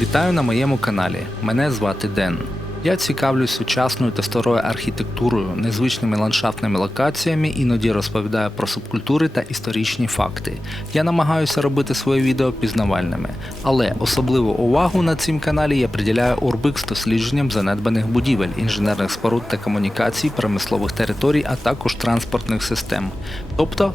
Вітаю на моєму каналі. Мене звати Ден. Я цікавлюсь сучасною та старою архітектурою, незвичними ландшафтними локаціями, іноді розповідаю про субкультури та історичні факти. Я намагаюся робити свої відео пізнавальними, але особливу увагу на цім каналі я приділяю урбикс дослідженням занедбаних будівель, інженерних споруд та комунікацій, промислових територій, а також транспортних систем. Тобто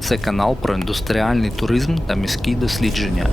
це канал про індустріальний туризм та міські дослідження.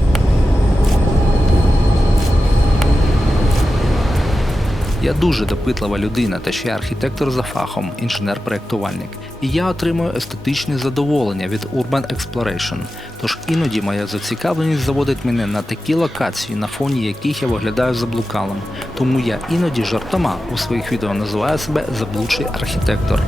Я дуже допитлива людина та ще архітектор за фахом, інженер-проєктувальник. І я отримую естетичне задоволення від Urban Exploration. Тож іноді моя зацікавленість заводить мене на такі локації, на фоні яких я виглядаю заблукалим. Тому я іноді жартома у своїх відео називаю себе заблудший архітектор.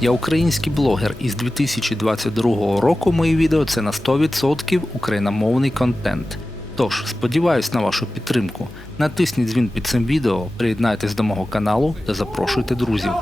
Я український блогер і з 2022 року мої відео це на 100% україномовний контент. Тож, сподіваюсь на вашу підтримку. Натисніть дзвін під цим відео, приєднайтесь до мого каналу та запрошуйте друзів.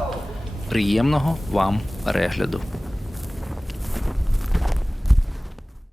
Приємного вам перегляду!